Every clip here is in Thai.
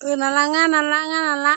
เออนั่นละงานนั่นละงานนั่นละ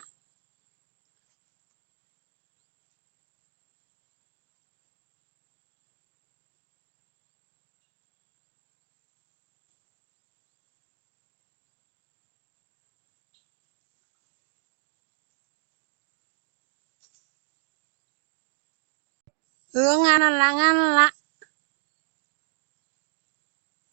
เอองานนั่นละงานนั่นละ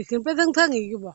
สิขึ้นไปเทั้งๆอีกอยู่บ่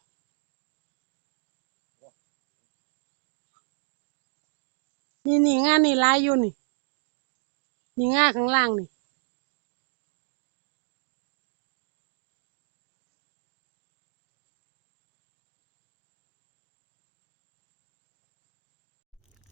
นี่นี่งานนี่ลายอยู่นี่ นี่งานข้างล่างนี่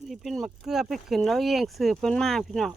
นี่เป็นมะเกลือไปขึ้นแล้วเองซื้อเพิ่นมาพี่น้อง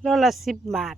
โลละสิบบาท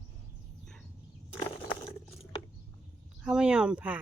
เขาไม่ยอมผ่า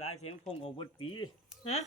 หลายเสียงพงเอาเบดปีฮะ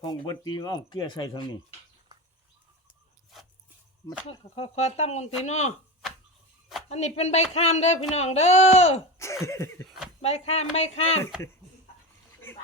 พงเบดปีเอาเกลียใส่ทางนี้ขอขอตั้งกันทีเนาะอันนี้เป็นใบข้ามเด้อพี่น้องเด้อ ใบข้ามใบข้าม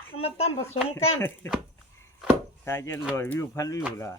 เอามาตั้มผสมกันใช่จะลอยวิวพันวิวล่ะ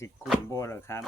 จิกลุ่มโบล่ะครับ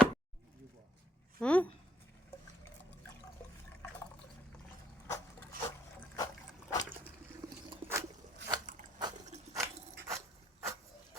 หื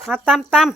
มมาตำตำ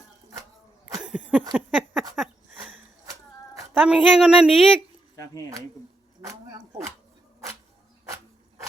ตำแห้งๆกว่านั้นอีกจ้าแห้งนี่ก็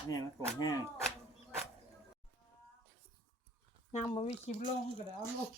แห้งมันคงแห้งยังบ่มีคลิปลงก็ได้เอาลง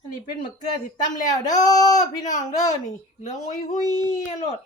อันนี้เป็นมะเขือที่ตำแล้วเด้อพี่น้องเด้อนี่เหลืองไว้หุยๆรด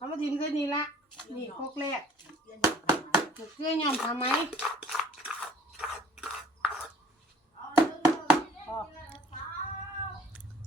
เอามาทิ้งคืนนี้ละ นี่พกแรกมะเขือย่อมทำไหมพอ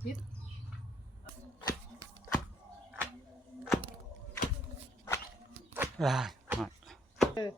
ปิดอ่าเออ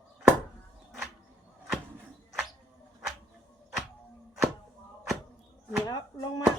เดี๋ยวลงมา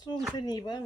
ซูมสนีเบิ้ง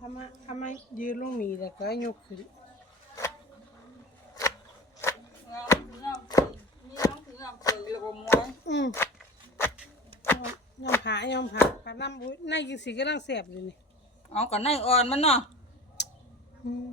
ทำมาทำมายืนลงนี่แล้วก็ยกขึ้นอืมยอมผายอมผาปลาน้ำอุ้ยในกินสีก็ต้องเสียบอยู่นี่เอาก่อนในอ่อนมันเนาะอืม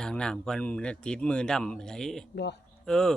ล้างน้ำก่อนแล้วติดมือดำไหนดอกเออ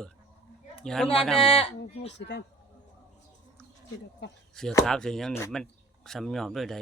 อย่าให้คุณมัอานดแดอืมมือสีดำสีดำก่อนำเสือขาวเสือหยังนี่มันสำยอมด้วยใด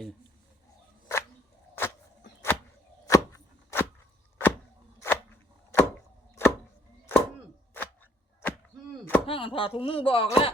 ให้มันถอดถุงมือบอกแล้ว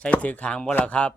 ใส่ถือขางบ่ล่ะครับ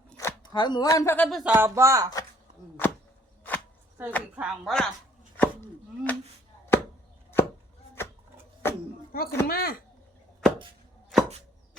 ขายหมูอันพักกันไปสอบบ่ใส่กี่ขางบ่ล่ะเอาขึ้นมา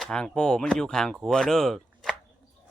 ทางโป้มันอยู่ขางขัวเด้อ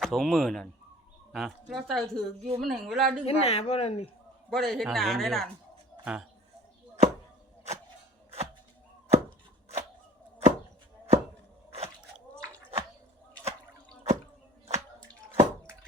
ถุงมือนั่นอะเราใส่ถืออยู่มันเห็นเวลาดึงเห็นหนาบ่ล่ะนี่บ่ได้เห็นหนาอ่าเห็นอยู่ได้นั่นอะ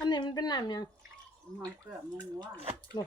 อันนี้มันเป็นน้ำยังโล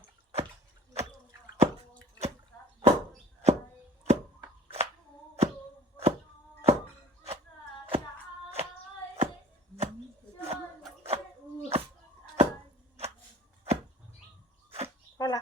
พอละ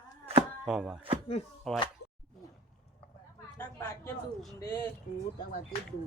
พ่อว่าอืมเอาไว้ตักบาทจะดูมเด้ดูตักบาทจะดู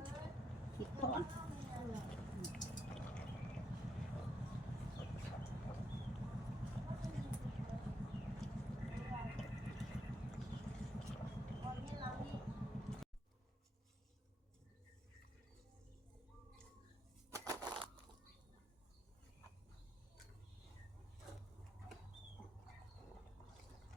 คิดทอน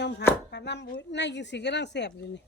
ยอมผักผัดน้ำอุ้ยในกินสีกำลังแสบอยู่นี่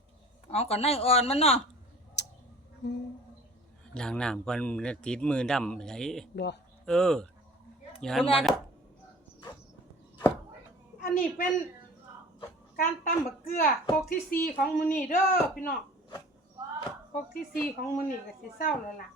เอาก่อนในอ่อนมันเนาะอืมล้างน้ำก่อนมันติดมือดำไหนเดี๋ยวเอออย่าให้มันอันนี้เป็นการตำบักเกลือโคกที่สี่ของมือนี่เด้อพี่น้องโคกที่สี่ของมือนี่ก็สิเศร้าแล้วล่ะ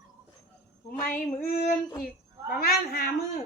มือไม่มืออื่นอีกประมาณหามือ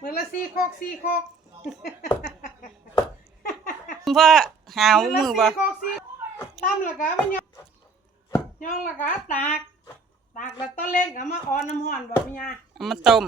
มือละสี่โคกสี่โคกเพราะหาวละมือบ่สี่โคกสี่ตำแล้วก็ไปย่องย่องแล้วก็ตาก ตากแล้วตอนเล่นก็มาออนน้ำห่อนบ่พี่ยาเอามาต้ม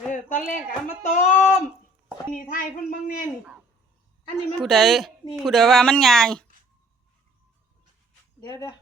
เออตอนแรกก็เอามาต้ม นี่ไทยเพิ่นเบิ่งแน่นี่ อันนี้มันผู้ใดเป็นนี่ผู้ใดว่ามันง่าย เดี๋ยวเดี๋ยว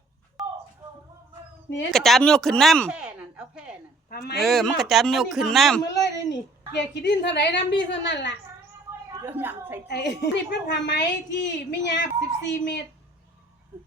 นี่กระจับโยกขึ้นน้แค่นั้นเอาแค่นั้นทำไมเออ มันก็จับนิ้วขึ้นน้ำอัมาเลยเลยนี่เกี่ยขี้ดินเท่าไหร่น้ำดีเท่านั้นล่ะ เดี๋ยวยังใส่ไอ้นี่เป็นผ้าไหมที่ไม่ยาว14 เมตร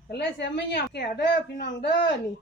ก็เลยเสียไม่ยอมแก้วเด้อพี่น้องเด้อนี่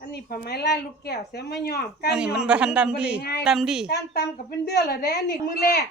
อันนี้ผ้าไหมลายลูกแก้วเสียไม่ยอมำอันนี้มันบ่ทันดำดีง่ายดำดี การตำกับเป็นเดือนละเด้อันนี่มือแรก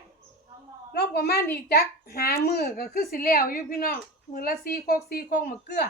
รอบประมาณอีกจักหามือก็คือสิแล้วอยู่พี่น้องมือละสี่โคกสี่โคกมะเกลือ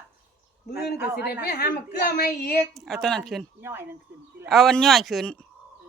มืออื่นก็สิได้ไปหามะเกลือมาอีกเอาตัวนั้นขึ้น ย่อยนั่นขึ้นทีละเอาอันย่อยขึ้น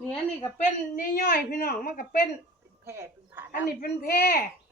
นี่อันนี้ก็เป็นย่อยๆพี่น้องมันก็เป็นเป็น แพร่เป็นผาอันนี้เป็นแพร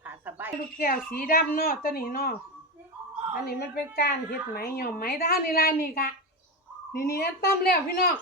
ผาสบายลูกแก้วสีดำเนาะตัวนี้เนาะอันนี้มันเป็นการเฮ็ดไหมหย่อมไหมด้านนี้ลายนี่ค่ะนี่นี่อันต้มแล้วพี่น้อง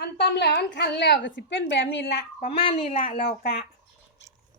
อันต้มแล้วอันคันแล้วก็สิเป็นแบบนี้ละประมาณนี้ละเรากะ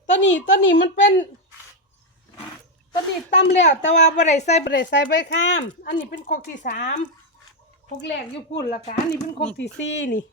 ตัวนี้ตัวนี้มันเป็นตัวนี้ตำแล้ว แต่ว่าบ่ได้ใส่บ่ได้ใส่ใบข้าม อันนี้เป็นครกที่สามครกแรกอยู่พุ่นและกะอันนี้เป็นครกที่สี่นี่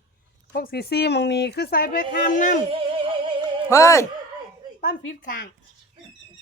ครกที่สี่หมองนี้คือใส่ใบข้ามน้ำ เฮ้ยตำผิดข้าง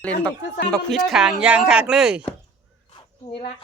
เล่นบักเล่นบักพิษคางย่างคักเลยนี่ละ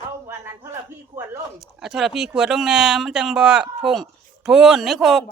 เอาวันนั้นเท่าไหร่พี่ควรลงเอาโทรพี่ขวดลงแน่มันจังบ่พงพูนในโคก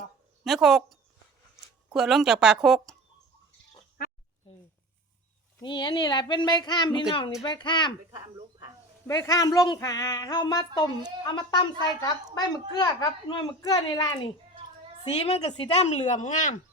ในโคกขวดลงจากปากโคกนี่อันนี้แหละเป็นใบข้ามพี่น้องนี่ใบข้ามไปข้ามลูกผาใบข้ามลงผ่าเฮามาต้มเอามาตำใส่กับใบมะเขือครับหน่วยมะเขือนี่ล่ะนี่สีมันก็สีดำเหลื่อมงามนี่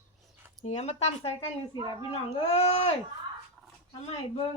เอามาตำใส่กันจังซี่ล่ะพี่น้องเอ้ยทำไมเบิ่ง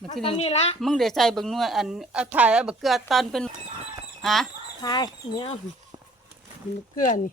มันเอาที่ตอนนี่นี้ละมึงได้ใส่เบิ่งหน่วยอันเอาถ่ายเอาบักเกลือตอนเป็นฮะทายเนี่ยเอามะเขือนี่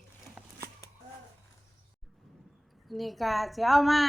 นี่ก็สิเอามา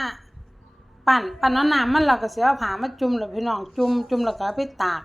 ปั่นปั่นเอาน้ำมันแล้วก็สิเอาผ้ามาจุ่มแล้วพี่น้องจุ่มจุ่มแล้วก็เอาไปตาก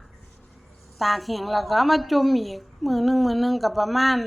ตากแห้งแล้วก็เอามาจุ่มอีกมือหนึงมือหนึงก็ประมาณ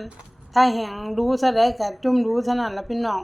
ถ้าแห้งดูซะได้ก็จุ่มดูเท่านั้นละพี่น้อง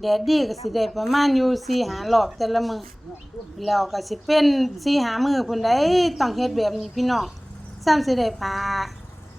แดดดีก็สิได้ประมาณอยู่สี่หารอบแต่ละมือแล้วก็สิเป็นสี่หามือพุ่นได้ต้องเฮ็ดแบบนี้พี่น้องซ้ำสิได้ผ้า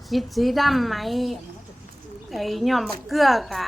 คิดสีดำไหมไอ้ย่อมมะเกลือกะ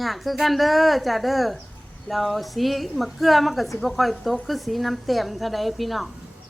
ยากคือกันเด้อจ้าเด้อแล้วสีมะเกลือมันก็สิบ่ค่อยตกคือสีน้ำเต็มเท่าใดพี่น้อง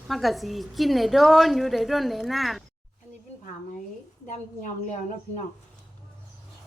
มันก็สิกินได้โดนอยู่ได้โดนได้นานอันนี้เป็นผ้าไหมดำยอมแล้วเนาะพี่น้อง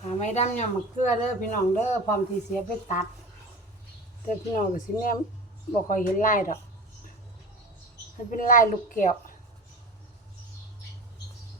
ผ้าไหมดำยอมมะเกลือเด้อพี่น้องเด้อพร้อมที่เสียไปตัด แต่พี่น้องก็สิแนมบ่ค่อยเห็นลายดอกมันเป็นลายลูกแก้ว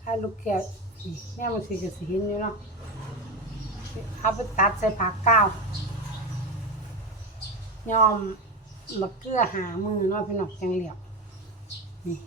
ลายลูกแก้วเนี่แม่มันสิก็สิเห็นอยู่เนาะเอาไปตัดใส่ผ้าก้าวยอมมะเกลือหามือเนาะพี่น้องจังเหลียวนี่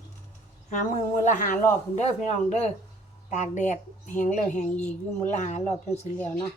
หามือมือละหารอบเด้อพี่น้องเด้อ ตากแดดแห้งแล้วแห้งอีกอยู่มูลาหารอบจนสิแล้วนะ